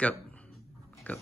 Go. Go.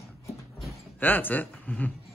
That's it.